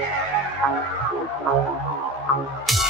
Thank you.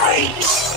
Right.